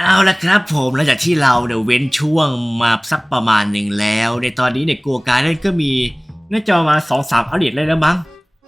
เอาละครับผมหลังจากที่เราเดี๋ยวเว้นช่วงมาสักประมาณหนึ่งแล้ว ในตอนนี้เนี่ยกัวการ์เด้นก็มีน่าจะมาสองสามอัปเดตเลยแล้วมั้ง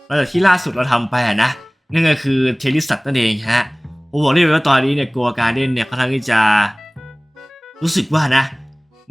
หลังจากที่ล่าสุดเราทำไปนะนั่นก็คือเทลิสัตนั่นเองฮะผมบอกได้เลยว่าตอนนี้เนี่ยกัวการ์เด้นเนี่ยค่อนข้างที่จะรู้สึกว่านะ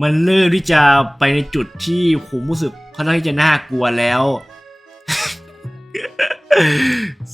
มันเริ่มที่จะไปในจุดที่ผมรู้สึกค่อนข้างที่จะน่ากลัวแล้ว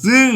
ซึ่ง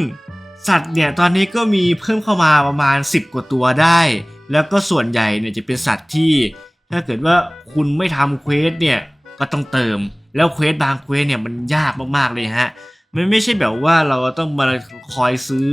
สัตว์เนี่ยตอนนี้ก็มีเพิ่มเข้ามาประมาณ 10 กว่าตัวได้ แล้วก็ส่วนใหญ่เนี่ยจะเป็นสัตว์ที่ ถ้าเกิดว่าคุณไม่ทำเควสเนี่ยก็ต้องเติม แล้วเควสบางเควสเนี่ยมันยากมากๆเลยฮะมันไม่ใช่แบบว่าเราต้องมาคอยซื้อ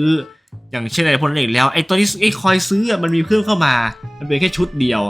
อย่างเช่นในพลเอกแล้วไอ้ตัวที่ไอ้คอยซื้ออะมันมีเพิ่มเข้ามา มันเป็นแค่ชุดเดียว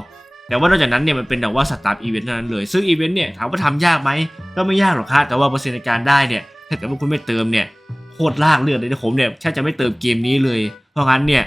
แต่ว่านอกจากนั้นเนี่ยมันเป็นแบบว่าสตาร์ทอีเวนต์นั้นเลย ซึ่งอีเวนต์เนี่ยถามว่าทำยากไหมก็ไม่ยากหรอกครับแต่ว่าเปอร์เซ็นต์ในการได้เนี่ยถ้าเกิดว่าคุณไม่เติมเนี่ยโคตรลากเลือดเลยนะผมเนี่ยแค่จะไม่เติมเกมนี้เลย เพราะงั้นเนี่ย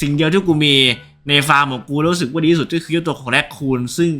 สิ่งเดียวที่กูมี ในฟาร์มของกูรู้สึกว่าดีที่สุดก็คือตัวของแรคคูนซึ่ง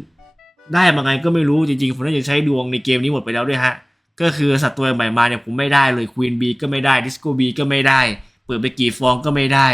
ได้มาไงก็ไม่รู้จริงๆผมน่าจะใช้ดวงในเกมนี้หมดไปแล้วด้วยฮะ ก็คือสัตว์ตัวใหม่มาเนี่ยผมไม่ได้เลยควีนบีก็ไม่ได้ดิสโก้บีก็ไม่ได้ เปิดไปกี่ฟองก็ไม่ได้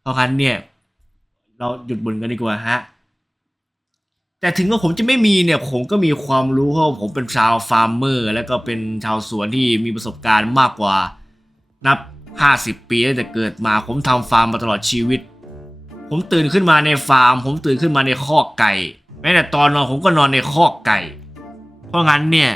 เพราะงั้นเนี่ย เราหยุดบ่นกันดีกว่าฮะ แต่ถึงว่าผมจะไม่มีเนี่ยผมก็มีความรู้เพราะผมเป็นชาวฟาร์มเมอร์ แล้วก็เป็นชาวสวนที่มีประสบการณ์มากกว่านับ 50 ปีตั้งแต่เกิดมาผมทำฟาร์มมาตลอดชีวิต ผมตื่นขึ้นมาในฟาร์ม ผมตื่นขึ้นมาในคอกไก่ แม้แต่ตอนนอนผมก็นอนในคอกไก่ เพราะงั้นเนี่ย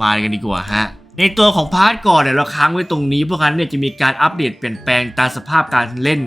มากันดีกว่าฮะ ในตัวของพาร์ทก่อนเนี่ยเราค้างไว้ตรงนี้ เพราะงั้นเนี่ยจะมีการอัปเดตเปลี่ยนแปลงตามสภาพการเล่น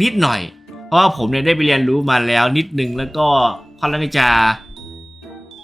นิดหน่อย เพราะว่าผมเนี่ยได้ไปเรียนรู้มาแล้วนิดนึงแล้วก็ค่อนข้างจะ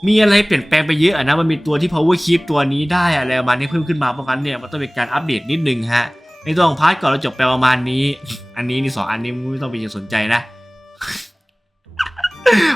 มีอะไรเปลี่ยนแปลงไปเยอะอะนะมันมีตัวที่ power keep ตัวนี้ได้อะไรประมาณนี้เพิ่มขึ้นมาเพราะงั้นเนี่ยมันต้องเป็นการอัปเดตนิดนึงฮะ ในตัวของพาร์ทก่อนเราจบไปประมาณนี้ อันนี้นี่สองอันนี้ไม่ต้องไปสนใจนะ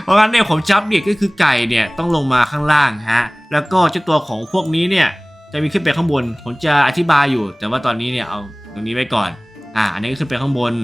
เพราะงั้นเนี่ยผมจับเด็กก็คือไก่เนี่ยต้องลงมาข้างล่างฮะ แล้วก็เจ้าตัวของพวกนี้เนี่ยจะมีขึ้นไปข้างบน ผมจะอธิบายอยู่ แต่ว่าตอนนี้เนี่ยเอาตรงนี้ไว้ก่อน อ่า อันนี้ก็ขึ้นไปข้างบน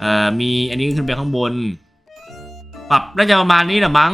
เอ่อ มีอันนี้ก็ขึ้นไปข้างบน ปรับน่าจะประมาณนี้แหละมั้ง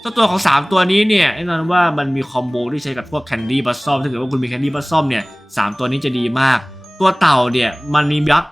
เจ้าตัวของ 3 ตัวนี้เนี่ยแน่นอนว่ามันมีคอมโบที่ใช้กับพวกแคนดี้บัสซอมถ้าเกิดว่าคุณมีแคนดี้บัสซอมเนี่ยสามตัวนี้จะดีมาก ตัวเต่าเนี่ยมันมีดัก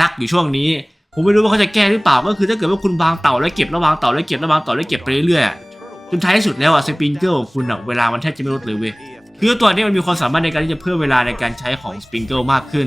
ดักอยู่ช่วงนี้ ผมไม่รู้ว่าเขาจะแก้หรือเปล่าก็คือถ้าเกิดว่าคุณวางเต่าแล้วเก็บระววางเต่าแล้วเก็บระววางเต่าแล้วเก็บไปเรื่อยๆจนท้ายที่สุดแล้วอะสปริงเกิลของคุณอะเวลามันแทบจะไม่ลดเลยเว้ยคือตัวนี้มันมีความสามารถในการที่จะเพิ่มเวลาในการใช้ของสปริงเกิลมากขึ้น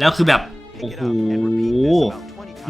แล้วคือแบบโอ้โห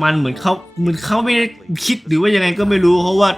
มันเหมือนเขาเหมือนเขาไม่ได้คิดหรือว่ายังไงก็ไม่รู้เพราะว่า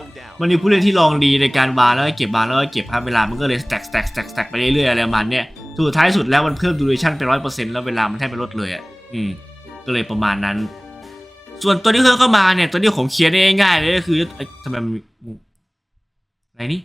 มันมีผู้เล่นที่ลองดีในการวางแล้วก็เก็บบางแล้วก็เก็บครับเวลามันก็เลยสแต็กสแต็กสแต็กสแต็กไปเรื่อยๆอะไรประมาณเนี้ย สุดท้ายสุดแล้วมันเพิ่มดูเรชั่นไปร้อยเปอร์เซ็นต์แล้วเวลามันแทบไม่ลดเลยอะอืมก็เลยประมาณนั้น ส่วนตัวที่เพิ่มเข้ามาเนี่ย ตัวที่ผมเคลียร์ได้ง่ายเลยก็คือทำไมมันอะไรนี่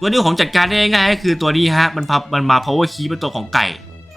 ตัวที่ผมจัดการได้ง่ายก็คือตัวนี้ฮะ มันพับมันมา power key เป็นตัวของไก่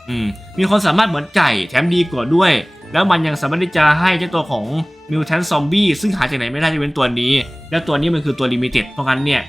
อืมมีความสามารถเหมือนไก่แถมดีกว่าด้วย แล้วมันยังสามารถที่จะให้เจ้าตัวของ mutant zombie ซึ่งหาจากไหนไม่ได้จะเป็นตัวนี้ แล้วตัวนี้มันคือตัว limited เพราะงั้นเนี่ย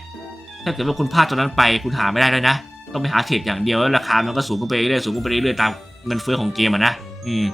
ถ้าเกิดว่าคุณพลาดตัวนั้นไปคุณหาไม่ได้แล้วนะ ต้องไปหาเทรดอย่างเดียวแล้วราคามันก็สูงขึ้นไปเรื่อยสูงขึ้นไปเรื่อยตามเงินเฟ้อของเกมอะนะอืม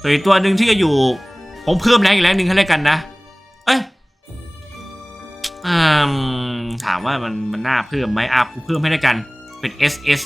ส่วนอีกตัวหนึ่งที่จะอยู่ ผมเพิ่มแรงอีกแรงหนึ่งให้แล้วกันนะ เอ้ยอืมถามว่ามันมันน่าเพิ่มไหมอะกูเพิ่มให้แล้วกัน เป็น SS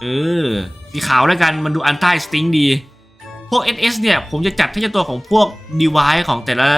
เออสีขาวแล้วกันมันดูอันใต้สติงดี พวก SS เนี่ย ผมจะจัดให้เจ้าตัวของพวก device ของแต่ละ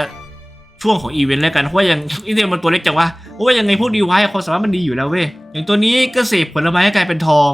ช่วงของอีเวนต์แล้วกันเพราะว่ายังอีเวนต์มันตัวเล็กจังวะเพราะว่ายังไงพวก device ความสามารถมันดีอยู่แล้วเว้ยอย่างตัวนี้ก็เสพผลไม้ให้กลายเป็นทอง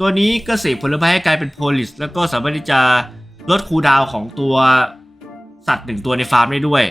ตัวนี้ก็เสพผลไม้ให้กลายเป็นโพลิสแล้วก็สามารถที่จะลดคูลดาวของตัวสัตว์หนึ่งตัวในฟาร์มได้ด้วย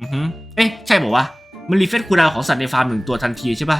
อือฮึเอ๊ะใช่บอกว่ามันรีเฟซคูลดาวของสัตว์ในฟาร์มหนึ่งตัวทันทีใช่ปะ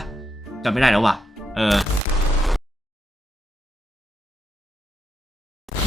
จำไม่ได้แล้วว่ะเออ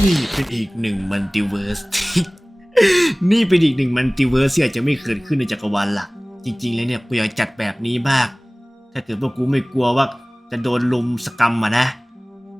นี่เป็นอีกหนึ่งมัลติเวิร์ส นี่เป็นอีกหนึ่งมัลติเวิร์สที่อาจจะไม่เกิดขึ้นในจักรวาลหลัก จริงๆแล้วเนี่ยกูอยากจัดแบบนี้บ้างถ้าเกิดว่ากูไม่กลัวว่าจะโดนลุมสกรรมอะนะ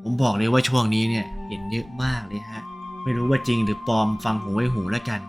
ผมบอกเลยว่าช่วงนี้เนี่ยเห็นเยอะมากเลยฮะ ไม่รู้ว่าจริงหรือปลอมฟังหูไว้หูแล้วกัน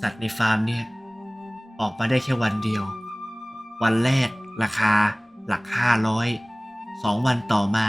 สัตว์ในฟาร์มเนี่ย ออกมาได้แค่วันเดียว วันแรกราคาหลักห้าร้อยสองวันต่อมา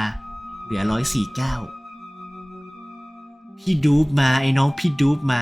เหลือร้อยสี่เก้าพี่ดูบมาไอ้น้องพี่ดูบมา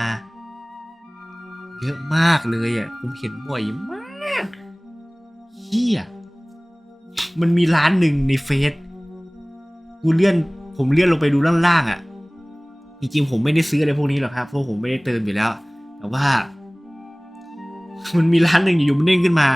เยอะมากเลยอะผมเห็นบ่อยมากเฮียมันมีร้านหนึ่งในเฟซกูเลื่อนผมเลื่อนลงไปดูล่างๆอะจริงๆผมไม่ได้ซื้ออะไรพวกนี้หรอกครับเพราะผมไม่ได้เติมอยู่แล้ว แต่ว่า มันมีร้านหนึ่งอยู่ๆมันเด้งขึ้นมา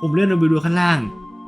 ผมเลื่อนลงไปดูข้างล่าง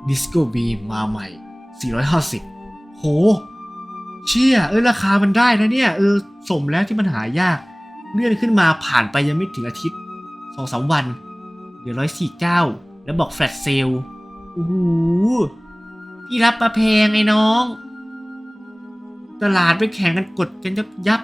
Disco B มาใหม่ 450 โห เชี่ย เออราคามันได้นะเนี่ย เออ สมแล้วที่มันหายาก เลื่อนขึ้นมาผ่านไปยังไม่ถึงอาทิตย์ สองสามวันเหลือร้อยสี่เก้าแล้วบอกแฟลตเซลโอ้โหพี่รับมาแพงไอ้น้อง ตลาดไปแข่งกันกดกันยับยับ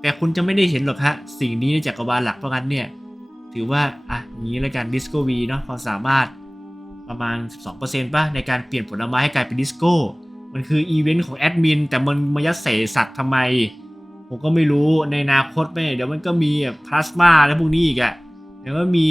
แต่คุณจะไม่ได้เห็นหรอกฮะ สิ่งนี้ในจักรวาลหลักเพราะงั้นเนี่ย ถือว่า อะนี้แล้วกันดิสโกวีเนาะความสามารถประมาณ 12%ป่ะ ในการเปลี่ยนผลไม้ให้กลายเป็นดิสโก้ มันคืออีเวนต์ของแอดมินแต่มันมายัดใส่สัตว์ทำไม ผมก็ไม่รู้ในอนาคตไม่เดี๋ยวมันก็มีพลาสมาและพวกนี้อีกอะ เดี๋ยวก็มี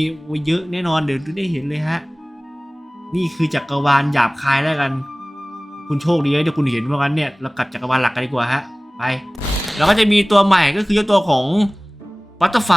เยอะแน่นอนเดี๋ยวได้เห็นเลยฮะ นี่คือจักรวาลหยาบคายแล้วกัน คุณโชคดีเลยเดี๋ยวคุณเห็นว่างั้นเนี่ยเรากลับจักรวาลหลักกันดีกว่าฮะไปแล้วก็จะมีตัวใหม่ก็คือเจ้าตัวของบัตเตอร์ไฟ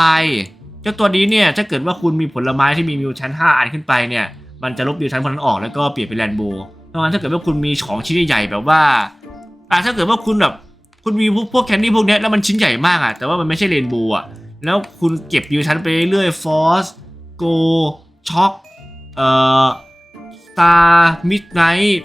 เจ้าตัวนี้เนี่ยถ้าเกิดว่าคุณมีผลไม้ที่มีมิวชั้น 5 อันขึ้นไปเนี่ย มันจะลบมิวชั้นพวกนั้นออกแล้วก็เปลี่ยนเป็นแรนโบว์เพราะงั้นถ้าเกิดว่าคุณมีของชิ้นใหญ่แบบว่าอะถ้าเกิดว่าคุณแบบคุณมีพวกพวกแคนดี้พวกเนี้ยแล้วมันชิ้นใหญ่มากอะแต่ว่ามันไม่ใช่เรนโบว์อะ แล้วคุณเก็บมิวชั้นไปเรื่อยฟอสโกช็อกเอ่อตามิดไนท์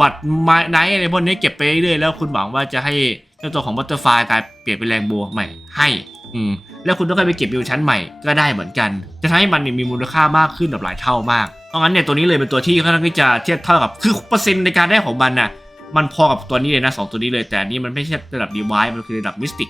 บัตไมไนท์อะไรพวกนี้เก็บไปเรื่อยแล้วคุณหวังว่าจะให้เจ้าตัวของบัตเตอร์ไฟกลายเปลี่ยนเป็นแรงโบว์ใหม่ให้อืมแล้วคุณต้องไปเก็บวิวชั้นใหม่ก็ได้เหมือนกัน จะทำให้มันมีมูลค่ามากขึ้นแบบหลายเท่ามากเพราะงั้นเนี่ยตัวนี้เลยเป็นตัวที่ค่อนข้างที่จะเทียบเท่ากับคือเปอร์เซ็นต์ในการได้ของมันน่ะมันพอกับตัวนี้เลยนะสองตัวนี้เลยแต่นี้มันไม่ใช่ระดับดีไวมันคือระดับมิสติก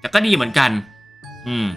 แต่ก็ดีเหมือนกัน อืม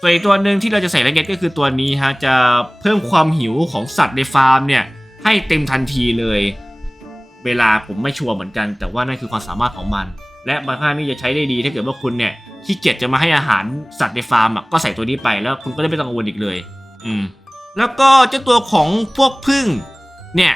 ส่วนอีกตัวหนึ่งที่เราจะใส่แรงเก็ตก็คือตัวนี้ฮะจะเพิ่มความหิวของสัตว์ในฟาร์มเนี่ย ให้เต็มทันทีเลย เวลาผมไม่ชัวร์เหมือนกัน แต่ว่านั่นคือความสามารถของมัน และบางครั้งนี่จะใช้ได้ดีถ้าเกิดว่าคุณเนี่ยขี้เกียจจะมาให้อาหารสัตว์ในฟาร์มอะก็ใส่ตัวนี้ไปแล้วคุณก็ได้ไม่ต้องกังวลอีกเลย อืม แล้วก็เจ้าตัวของพวกพึ่งเนี่ย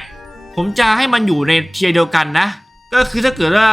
ผมจะให้มันอยู่ในเทียร์เดียวกันนะ ก็คือถ้าเกิดว่า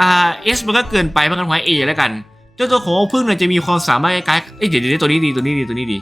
อ่าเอสมันก็เกินไปเพราะงั้นไว้เอแล้วกัน เจ้าตัวของพึ่งเนี่ยจะมีความสามารถคล้ายเอ้ยเดี๋ยวเดี๋ยวตัวนี้ดีตัวนี้ดีตัวนี้ดี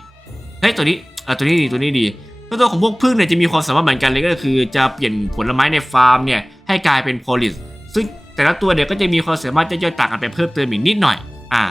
เฮ้ยตัวนี้อ่าตัวนี้ดีตัวนี้ดีเจ้าตัวของพวกพึ่งเนี่ยจะมีความสามารถเหมือนกันเลยก็คือจะเปลี่ยนผลไม้ในฟาร์มเนี่ยให้กลายเป็นโพลิสซึ่งแต่ละตัวเนี่ยก็จะมีความสามารถจะต่างกันไปเพิ่มเติมอีกนิดหน่อยอ่า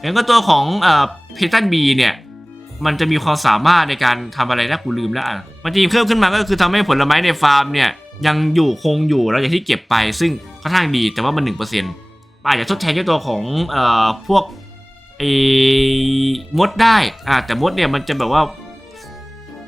แล้วก็ตัวของเอ่อเพตันบีเนี่ยมันจะมีความสามารถในการทำอะไรนะกูลืมแล้วอะมันจะเพิ่มขึ้นมาก็คือทำให้ผลไม้ในฟาร์มเนี่ยยังอยู่คงอยู่แล้วอย่างที่เก็บไป ซึ่งค่อนข้างดีแต่ว่ามันหนึ่งเป อาจจะทดแทนด้วยตัวของเอ่อพวกไอ้มดได้อ่าแต่มดเนี่ยมันจะแบบว่า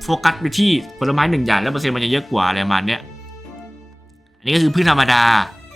โฟกัสไปที่ผลไม้หนึ่งอย่างแล้วเปอร์เซ็นต์มันจะเยอะกว่าอะไรประมาณเนี้ยอันนี้ก็คือพืชธรรมดา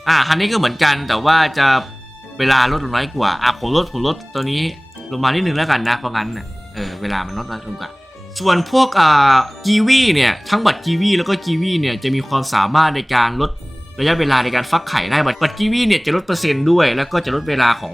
อ่าคันนี้ก็เหมือนกันแต่ว่าจะเวลาลดลงน้อยกว่าอะผมลดผมลดตัวนี้ลงมานิดนึงแล้วกันนะเพราะงั้นน่ะเออเวลามันลดน้อยลงกว่าส่วนพวกอ่ากีวีเนี่ยทั้งบัตรกีวีแล้วก็กีวีเนี่ยจะมีความสามารถในการลด ระยะเวลาในการฟักไข่ได้บัตรบัตรกีวีเนี่ยจะลดเปอร์เซ็นต์ด้วย แล้วก็จะลดเวลาของ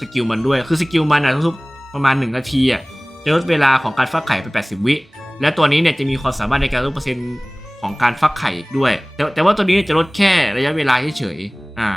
สกิลมันด้วย คือสกิลมันอะทุกๆประมาณ 1 นาทีอะจะลดเวลาของการฟักไข่ไป 80 วิ และตัวนี้เนี่ยจะมีความสามารถในการลดเปอร์เซ็นต์ของการฟักไข่อีกด้วย แต่แต่ว่าตัวนี้จะลดแค่ระยะเวลาเฉยๆอ่า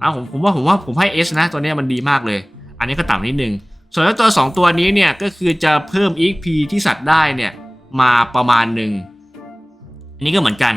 อะผมผมว่าผมว่าผมให้ S นะ ตัวนี้มันดีมากเลย อันนี้ก็ต่ำนิดนึง ส่วนตัว 2 ตัวนี้เนี่ยก็คือจะเพิ่ม EXP ที่สัตว์ได้เนี่ยมาประมาณหนึ่งอันนี้ก็เหมือนกัน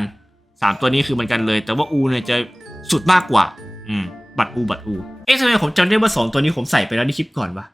3ตัวนี้คือเหมือนกันเลย แต่ว่าอูเนี่ยจะสุดมากกว่า อืม บัตรอูบัตรอูเอ๊ะทำไมผมจำได้ว่า2ตัวนี้ผมใส่ไปแล้วในคลิปก่อนวะ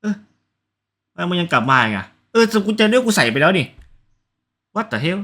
เออแล้วมันยังกลับมาอีกอะเออกูจำได้ว่ากูใส่ไปแล้วนี่ What the hell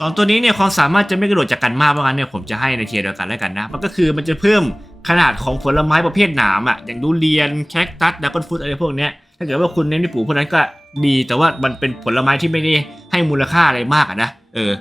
สองตัวนี้เนี่ยความสามารถจะไม่กระโดดจากกันมากเพราะงั้นเนี่ยผมจะให้ในเทียร์เดียวกันแล้วกันนะ มันก็คือมันจะเพิ่มขนาดของผลไม้ประเภทหนามอะอย่างดูเรียนแคคตัสดักกอนฟุตอะไรพวกเนี้ยถ้าเกิดว่าคุณเน้นในปลูกพวกนั้นก็ดีแต่ว่ามันเป็นผลไม้ที่ไม่ได้ให้มูลค่าอะไรมากอะนะเออ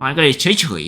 เพราะงั้นก็เลยเฉยเฉย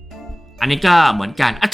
ๆอันนี้ก็เหมือนกันอะ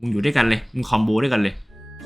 มึงอยู่ด้วยกันเลย มึงคอมโบด้วยกันเลย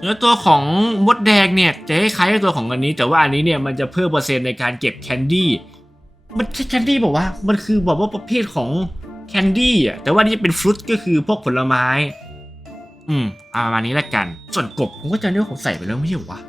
แล้วตัวของมดแดงเนี่ยจะคล้ายกับตัวของอันนี้ แต่ว่าอันนี้เนี่ยมันจะเพิ่มเปอร์เซ็นต์ในการเก็บแคนดี้ มันใช่แคนดี้บอกว่า มันคือบอกว่าประเภทของแคนดี้อะ แต่ว่านี่จะเป็นฟรุตก็คือพวกผลไม้ อืมเอาประมาณนี้ละกัน ส่วนกบผมก็จำได้ว่าผมใส่ไปแล้วไม่ใช่เหรอวะ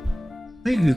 เฮ้ยหรือ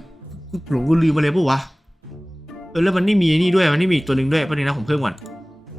หลงลืมไปเลยปะวะ เออแล้วมันนี่มีนี่ด้วยมันนี่มีอีกตัวหนึ่งด้วยประเด็นนะผมเพิ่มก่อน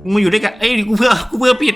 มึงมาอยู่ด้วยกันเอ้ยกูเพื่อกูเพื่อผิด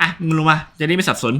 อะมึงลงมาจะได้ไม่สับสน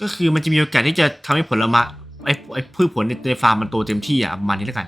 ก็คือมันจะมีโอกาสที่จะทำให้ผลไม้ไอ้ไอ้พืชผลในในฟาร์มมันโตเต็มที่อะประมาณนี้และกัน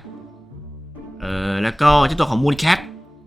เออแล้วก็เจ้าตัวของมูนแคท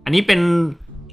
อันนี้เป็น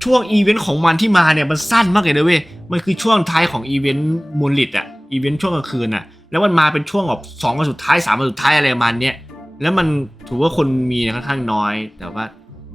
ช่วงอีเวนต์ของมันที่มาเนี่ยมันสั้นมากเลยนะเว้ยมันคือช่วงท้ายของอีเวนต์มูลลิดอะอีเวนต์ช่วงกลางคืนอะแล้วมันมาเป็นช่วงแบบสองวันสุดท้ายสามวันสุดท้ายอะไรประมาณเนี้ยแล้วมันถือว่าคนมีค่อนข้างน้อย แต่ว่า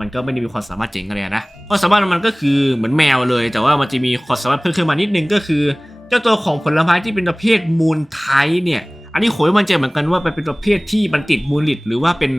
มันก็ไม่ได้มีความสามารถเจ๋งอะไรนะความสามารถมันก็คือเหมือนแมวเลย แต่ว่ามันจะมีความสามารถเพิ่มขึ้นมานิดนึงก็คือ เจ้าตัวของผลไม้ที่เป็นประเภทมูลไทเนี่ย อันนี้โขยมันจะเหมือนกันว่าเป็นประเภทที่มันติดมูลลิดหรือว่าเป็น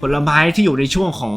ผลไม้ที่อยู่ในช่วงของ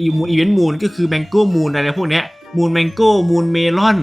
อีมูอีเวนต์มูลก็คือแมงโก้มูลอะไรพวกเนี้ยมูลแมงโก้มูลเมลอน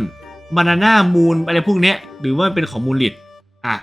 บานาน่ามูลอะไรพวกเนี้ยหรือว่าเป็นของมูลลิดอะ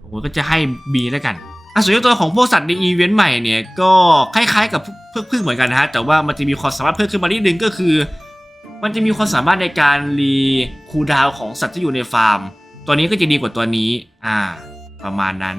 ผมก็จะให้ B แล้วกัน อะส่วนตัวของพวกสัตว์ในอีเวนต์ใหม่เนี่ยก็คล้ายๆกับเพื่อพึ่งเหมือนกันนะฮะแต่ว่ามันจะมีความสามารถเพิ่มขึ้นมานิดนึงก็คือ มันจะมีความสามารถในการรีคูดาวของสัตว์ที่อยู่ในฟาร์ม ตัวนี้ก็จะดีกว่าตัวนี้ อ่า ประมาณนั้น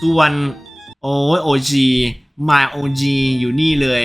ส่วนโอ้ยโอจีมาโอจีอยู่นี่เลย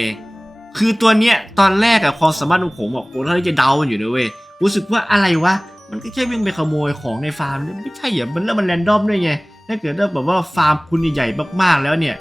คือตัวเนี้ยตอนแรกอะความสามารถของผมอะโอ้เท่านจะเดาอยู่นะเว้ยรู้สึกว่าอะไรวะมันก็แค่วิ่งไปขโมยของในฟาร์มไม่ใช่เหรอมันแล้วมันแรนดอมด้วยไง ถ้าเกิดว่าแบบว่าฟาร์มคุณใหญ่ๆมากๆแล้วเนี่ย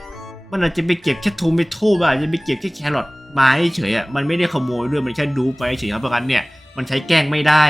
มันอาจจะไปเก็บแค่โทเมโต้อาจจะไปเก็บแค่แครอทมาเฉยๆอะมันไม่ได้ขโมยด้วยมันแค่ดูไปเฉยครับเพราะงั้นเนี่ยมันใช้แกล้งไม่ได้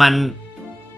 มัน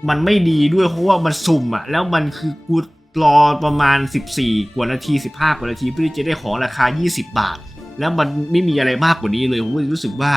มันไม่ดีด้วยเพราะว่ามันสุ่มอะแล้วมันคือกูรอประมาณ 14 กว่านาที 15 กว่านาทีเพื่อที่จะได้ของราคา 20 บาท แล้วมันไม่มีอะไรมากกว่านี้เลยผมก็รู้สึกว่า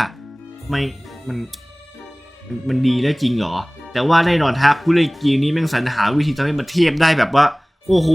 ไม่มันมันดีแล้วจริงเหรอแต่ว่าแน่นอนทักผู้เล่นเกมนี้แม่งสรรหาวิธีทำให้มันเทียบได้แบบว่า โอ้โห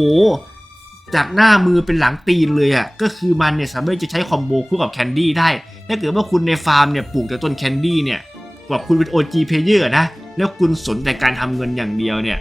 จากหน้ามือเป็นหลังตีนเลยอะ่ะ ก็คือมันเนี่ยสามารถจะใช้คอมโบคู่กับแคนดี้ได้ ถ้าเกิดว่าคุณในฟาร์มเนี่ยปลูกแต่ต้นแคนดี้เนี่ย กว่าคุณเป็น OG player นะ แล้วคุณสนแต่การทำเงินอย่างเดียวเนี่ย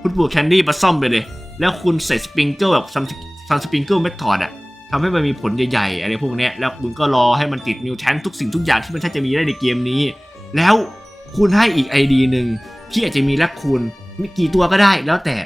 คุณปลูกแคนดี้มาซ่อมไปเลย แล้วคุณใส่สปริงเกิลแบบซัมซัมสปริงเกิลเมธอดอะทำให้มันมีผลใหญ่ๆอะไรพวกนี้แล้วคุณก็รอให้มันติดนิวแทนทุกสิ่งทุกอย่างที่มันถ้าจะมีได้ในเกมนี้ แล้วคุณให้อีกไอดีหนึ่งที่อาจจะมีแลกคูณมีกี่ตัวก็ได้แล้วแต่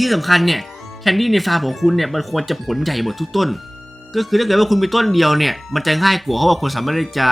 ที่สำคัญเนี่ยแคนดี้ในฟาร์มของคุณเนี่ยมันควรจะผลใหญ่หมดทุกต้น ก็คือถ้าเกิดว่าคุณมีต้นเดียวเนี่ยมันจะง่ายกว่าเพราะว่าคุณสามารถจะ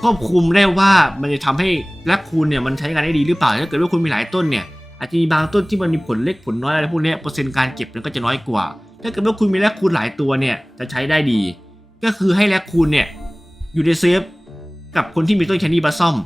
ควบคุมได้ว่ามันจะทำให้แลกคูณเนี่ยมันใช้งานได้ดีหรือเปล่าถ้าเกิดว่าคุณมีหลายต้นเนี่ยอาจจะมีบางต้นที่มันมีผลเล็กผลน้อยอะไรพวกนี้เปอร์เซ็นต์การเก็บมันก็จะน้อยกว่า ถ้าเกิดว่าคุณมีแลกคูณหลายตัวเนี่ยจะใช้ได้ดี ก็คือให้แลกคูณเนี่ยอยู่ในเซฟกับคนที่มีต้นแคนดี้บัสซอม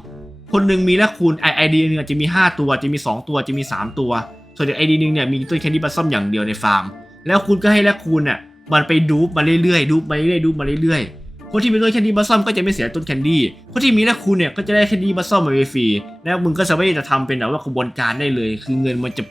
คนหนึ่งมีแลกคูณไอไอดีนึงอาจจะมี 5 ตัวจะมี 2 ตัวจะมี 3 ตัว ส่วนอีกไอดีนึงเนี่ยมีต้นแคนดี้บัสซอมอย่างเดียวในฟาร์ม แล้วคุณก็ให้แลกคูณเนี่ยมันไปดูปมาเรื่อยๆดูปมาเรื่อยๆดูปมาเรื่อยๆคนที่มีต้นแคนดี้บัสซอมก็จะไม่เสียต้นแคนดี้คนที่มีแลกคูณเนี่ยก็จะได้แคนดี้บัสซอมมาฟรีแล้วมึงก็สามารถจะทำเป็นแบบว่ากระบวนการได้เลย คือเงินมันจะ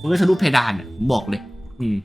มันก็ทะลุเพดานอะบอกเลย อืม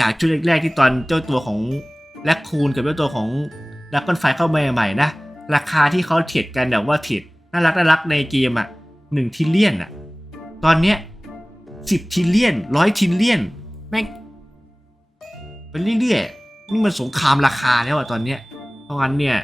จากช่วงแรกๆที่ตอนเจ้าตัวของแลกคูณกับเจ้าตัวของดักก้อนไฟเข้ามาใหม่ๆนะราคาที่เขาเทรดกันแบบว่าเทรดน่ารักน่ารักในเกมอะ หนึ่งทิลเลียนอะตอนเนี้ยสิบทิลเลียนร้อยทิลเลียนแม่งไปเรื่อยๆนี่มันสงครามราคาแล้วอะตอนเนี้ย เพราะงั้นเนี่ย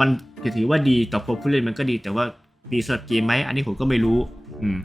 มันถือว่าดีต่อผู้เล่นมันก็ดีแต่ว่าดีสำหรับเกมไหมอันนี้ผมก็ไม่รู้ อืม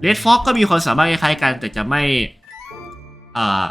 เลดฟ็อกก็มีความสามารถคล้ายๆกัน แต่จะไม่อ่า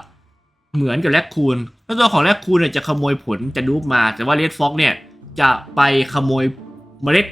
เหมือนกับแลคคูนแล้วตัวของแลคคูนเนี่ยจะขโมยผลจะดูปมา แต่ว่าเลดฟ็อกเนี่ยจะไปขโมยเมล็ด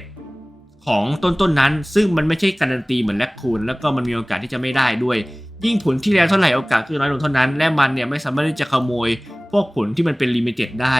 ของต้นต้นๆนั้น ซึ่งมันไม่ใช่การันตีเหมือนแลคคูนแล้วก็มันมีโอกาสที่จะไม่ได้ด้วย ยิ่งผลที่แล้วเท่าไหร่โอกาสก็น้อยลงเท่านั้น และมันเนี่ยไม่สามารถที่จะขโมย พวกผลที่มันเป็นลิมิเต็ดได้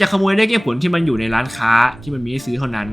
จะขโมยได้แค่ผลที่มันอยู่ในร้านค้าที่มันมีให้ซื้อเท่านั้น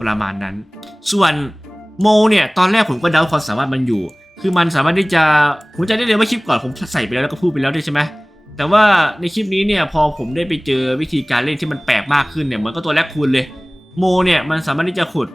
ประมาณนั้น ส่วนโมเนี่ยตอนแรกผมก็เดาความสามารถมันอยู่ คือมันสามารถที่จะผมจะได้เลยว่าคลิปก่อนผมใส่ไปแล้วแล้วก็พูดไปแล้วด้วยใช่ไหมแต่ว่าในคลิปนี้เนี่ยพอผมได้ไปเจอวิธีการเล่นที่มันแปลกมากขึ้นเนี่ยเหมือนก็ตัวแรกคูณเลยโมเนี่ยมันสามารถที่จะขุด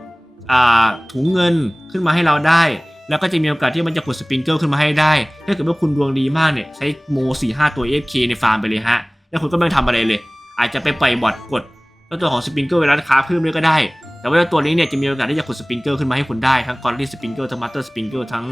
ถุงเงินขึ้นมาให้เราได้ แล้วก็จะมีโอกาสที่มันจะขุดสปริงเกิลขึ้นมาให้ได้ ถ้าเกิดว่าคุณดวงดีมากเนี่ยใช้โม4 5 ตัว AFK ในฟาร์มไปเลยฮะ แล้วคุณก็ไม่ต้องทำอะไรเลย อาจจะไปปล่อยบอทกดแล้วตัวของสปริงเกิลเวลาค้าเพิ่มด้วยก็ได้ แต่ว่าตัวนี้เนี่ยจะมีโอกาสที่จะขุดสปริงเกิลขึ้นมาให้คุณได้ ทั้งกอร์ลี่สปริงเกิลทั้งมาสเตอร์สปริงเกิลทั้ง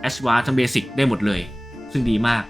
แอชวาทั้งเบสิกได้หมดเลย ซึ่งดีมาก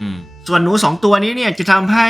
อืมส่วนหนู 2 ตัวนี้เนี่ยจะทำให้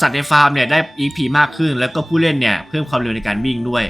สัตว์ในฟาร์มเนี่ยได้ EP มากขึ้น แล้วก็ผู้เล่นเนี่ยเพิ่มความเร็วในการวิ่งด้วย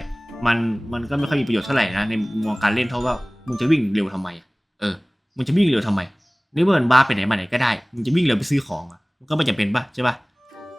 มันมันก็ไม่ค่อยมีประโยชน์เท่าไหร่นะในมุมมองการเล่นเพราว่ามึงจะวิ่งเร็วทำไมเออมึงจะวิ่งเร็วทำไมนี่เมื่อนบ้าไปไหนมาไหนก็ได้มึงจะวิ่งเร็วไปซื้อของอะมันก็ไม่จำเป็นป่ะใช่ป่ะ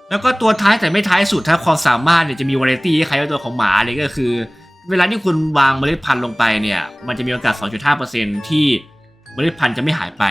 แล้วก็ตัวท้ายแต่ไม่ท้ายสุดถ้าความสามารถเนี่ยจะมีวาไรตี้คล้ายกับตัวของหมาเลยก็คือ เวลาที่คุณวางเมล็ดพันธุ์ลงไปเนี่ย มันจะมีโอกาส 2.5%ที่เมล็ดพันธุ์จะไม่หายไป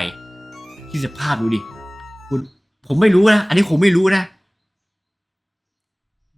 ที่สภาพดูดิคุณผมไม่รู้นะ อันนี้ผมไม่รู้นะ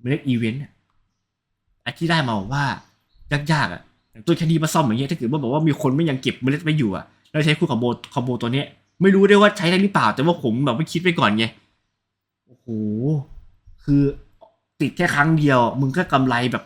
เมล็ดอีเวนต์ อันที่ได้มาว่ายากๆอะตัวแคนดีมาซ่อมอย่างเงี้ยถ้าเกิดว่าบอกว่ามีคนไม่ยังเก็บเมล็ดไว้อยู่อะแล้วใช้คู่คอมโบคอมโบตัวเนี้ย ไม่รู้ด้วยว่าใช้ได้หรือเปล่า แต่ว่าผมแบบไม่คิดไปก่อนไงโอ้โหคือติดแค่ครั้งเดียว มึงก็กำไรแบบ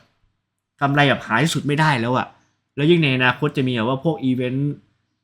กำไรแบบหายสุดไม่ได้แล้วอะแล้วยิ่งในอนาคตจะมีแบบว่าพวกอีเวนต์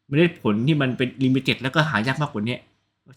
ไม่ได้ผลที่มันเป็นลิมิเต็ดแล้วก็หายากมากกว่านี้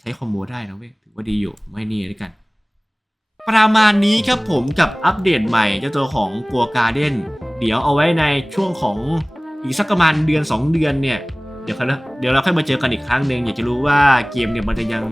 ใช้คอมโบได้นะเว้ยถือว่าดีอยู่ไม่นี่ด้วยกัน ประมาณนี้ครับผมกับอัปเดตใหม่เจ้าตัวของกัวการ์เด้นเดี๋ยวเอาไว้ในช่วงของอีกสักประมาณเดือน 2 เดือนเนี่ย เดี๋ยวเขาเดี๋ยวเราค่อยมาเจอกันอีกครั้งหนึ่งอยากจะรู้ว่าเกมเนี่ยมันจะยัง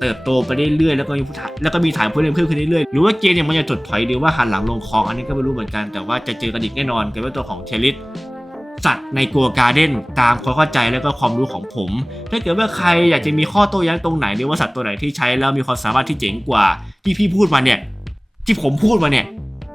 เติบโตไปเรื่อยๆแล้วก็มีผู้ถ่ายแล้วก็มีฐานผู้เล่นเพิ่มขึ้นเรื่อยๆหรือว่าเกมเนี่ยมันจะถดถอยหรือว่าหันหลังลงคลองอันนี้ก็ไม่รู้เหมือนกันแต่ว่าจะเจอกันอีกแน่นอนกับตัวของเทลิส สัตว์ในกัวการ์เด้นตามความเข้าใจแล้วก็ความรู้ของผม ถ้าเกิดว่าใครอยากจะมีข้อโต้แย้งตรงไหนหรือว่าสัตว์ตัวไหนที่ใช้แล้วมีความสามารถที่เจ๋งกว่าที่พี่พูดมาเนี่ยที่ผมพูดมาเนี่ย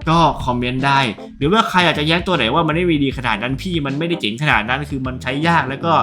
ก็คอมเมนต์ได้ หรือว่าใครอยากจะแย้งตัวไหนว่ามันไม่ดีขนาดนั้นพี่มันไม่ได้เจ๋งขนาดนั้นคือมันใช้ยากแล้วก็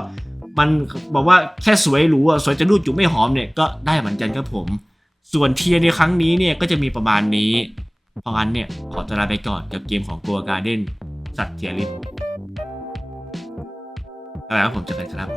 มันบอกว่าแค่สวยหรูอะสวยจะรูดจุบไม่หอมเนี่ยก็ได้เหมือนกันครับผม ส่วนเทียร์ในครั้งนี้เนี่ยก็จะมีประมาณนี้เพราะงั้นเนี่ยขอตัวลาไปก่อนกับเกมของกัวการ์เด้นสัตว์เทียริส แล้วผมเจอกันครับ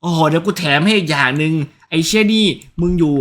โอ้โหเดี๋ยวกูแถมให้อีกอย่างหนึ่งไอ้เชี่ยนี่มึงอยู่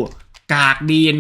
กากเดียน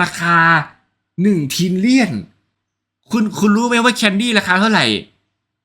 ราคาหนึ่งทินเลียน คุณคุณรู้ไหมว่าแคนดี้ราคาเท่าไหร่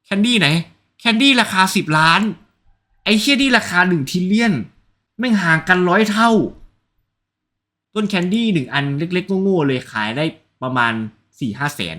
แคนดี้ไหน แคนดี้ราคาสิบล้าน ไอ้เชี่ยนี่ราคาหนึ่งทินเลียนแม่งห่างกันร้อยเท่า ต้นแคนดี้หนึ่งอันเล็กๆโง่ๆเลยขายได้ประมาณสี่ห้าแสน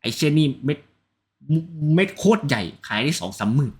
ไอเช่นนี่เม็ดเม็ดโคตรใหญ่ขายได้สองสามหมื่น